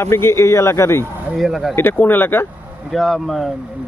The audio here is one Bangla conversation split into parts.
আপনি কি এই এলাকারই? এই এলাকা এটা কোন এলাকা? এটা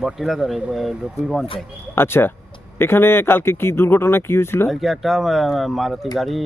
বট্টিলা ধরে লক্ষ্মী পঞ্চায়েত। আচ্ছা। এখানে কালকে কি দুর্ঘটনা কি হয়েছিল? কালকে একটা মারুতি গাড়ি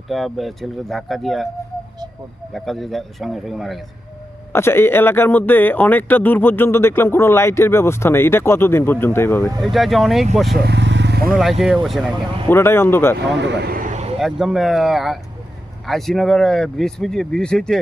একটা ছেলেকে ধাক্কা দিয়া ধাক্কা দিয়ে সঙ্গে সঙ্গে মারা গেছে। আচ্ছা এই এলাকার মধ্যে অনেকটা দূর পর্যন্ত দেখলাম কোনো লাইটের ব্যবস্থা নেই। এটা কতদিন পর্যন্ত এইভাবে? এটা যে অনেক বছর কোনো লাইটে বসে নাই পুরোটাই অন্ধকার। অন্ধকার। একদম আইসিনগর ব্রিজ ব্রিজ হইতে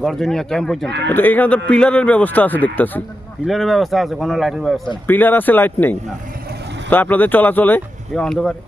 গর্জনিয়া ক্যাম্প পর্যন্ত। তো এখানে তো পিলারের ব্যবস্থা আছে দেখতেছি। পিলারের ব্যবস্থা আছে কোনো লাইটের ব্যবস্থা নেই। পিলার আছে লাইট নেই? তো আপনাদের চলাচলে? এই অন্ধকারে।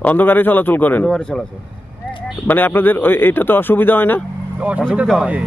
অন্ধকারে চলাচল করেন? অন্ধকারে চলাচল। মানে আপনাদের ওই- এটা তো অসুবিধা হয় না? অসুবিধা হয়।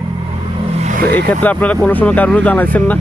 তো এই ক্ষেত্রে আপনারা কোনো সময় কারোর জানাইছেন না?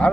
আর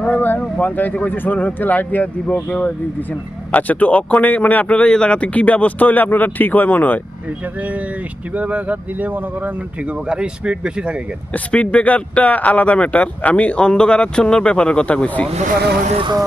পঞ্চায়েতে কইছে সৌর শক্তি লাইট দিয়ে দিব কেউ দি- দিছে না। আচ্ছা তো অক্ষণে মানে আপনারা এই জায়গাতে কি ব্যবস্থা হলে আপনারা ঠিক হয় মনে হয়? এইটাতে স্টিপের ব্যাঘাত দিলে মনে করেন ঠিক হবে গাড়ির স্পিড বেশি থাকে এখানে। স্পিড ব্রেকারটা আলাদা ম্যাটার আমি অন্ধকারাচ্ছন্নর ব্যাপারের কথা কইছি। অন্ধকারে হইলে তো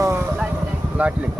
লাইট লেগে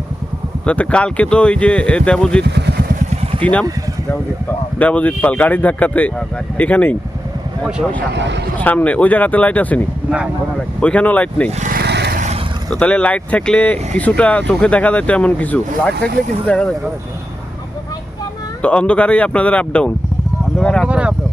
যাতে কালকে তো যে এ, দেবজিৎ কি নাম? দেবজিৎ পাল। গাড়ির ধাক্কাতে হ্যাঁ, এখানেই? সামনে। ওই জায়গাতে লাইট আসেনি? ওইখানেও লাইট নেই? তো তাহলে লাইট থাকলে কিছুটা চোখে দেখা যায় এমন কিছু। লাইট থাকলে কিছু দেখা যায় তো অন্ধকারেই আপনাদের আপ ডাউন অন্ধকারে আসতে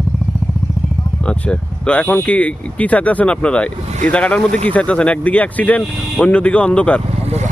আচ্ছা তো এখন কি কি চাইতেছেন আপনারা? এই জায়গাটার মধ্যে কি চাইতেছেন? একদিকে অ্যাক্সিডেন্ট অন্যদিকে অন্ধকার? অন্ধকার।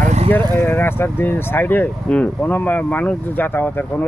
আর এদিকে রাস্তার যে সাইডে কোনো মানুষ যাতায়াতের কোনো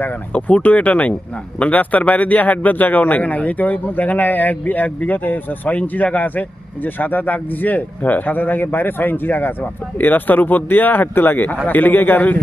জায়গা নাই। ও ফুটো এটা নাই? না। মানে রাস্তার বাইরে দিয়ে হাঁটবার জায়গাও নাই? নাই। এই তো দেখেন এক এক বিঘত ছয় ইঞ্চি জায়গা আছে। যে সাদা দাগ দিছে হ্যাঁ। সাদা দাগের বাইরে ছয় ইঞ্চি জায়গা আছে এই রাস্তার উপর দিয়ে হাঁটতে লাগে। হ্যাঁ, এদিকে গাড়ির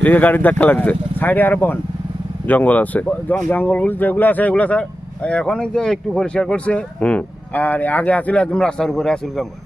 এদিকে গাড়ির ধাক্কা লাগছে। সাইডে আর বন। জঙ্গল আছে। জঙ্গলগুলো যেগুলো আছে এগুলো স্যার এখন যে একটু পরিষ্কার করছে। হুম। আর আগে আসলে একদম রাস্তার উপরে আসলে জঙ্গল।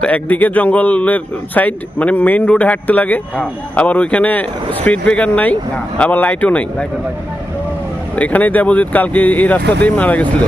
তো একদিকে জঙ্গলের সাইড মানে মেইন রোডে হাঁটতে লাগে। হ্যাঁ। আবার ওইখানে স্পিড ব্রেকার নাই আবার লাইটও নাই। এখানেই দেবজিৎ কালকে এই রাস্তাতেই মারা গেছিল।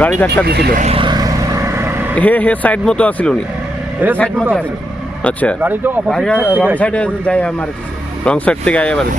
গাড়ি ধাক্কা দিছিল। হে হে সাইড মতো আসিল উনি? এই সাইড মতো আছে আচ্ছা। গাড়ি রং সাইডে যায় আমার। রং সাইড থেকে আয়া বাড়ি